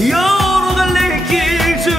여러 갈래 길 중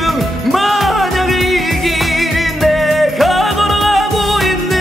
만약에 이 길이 내가 걸어가고 있는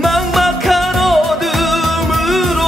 막막한 어둠으로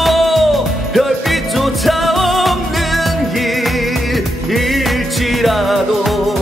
별빛조차 없는 길 일지라도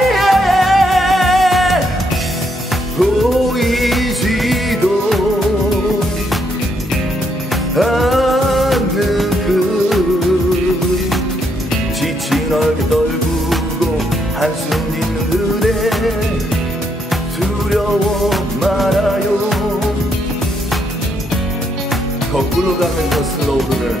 걸어가면서 슬로우를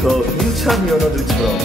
저 힘찬 연어들처럼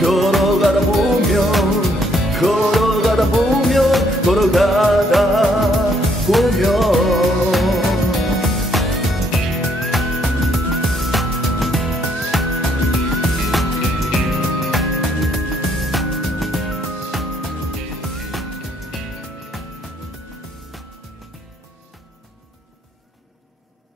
걸어가다 보면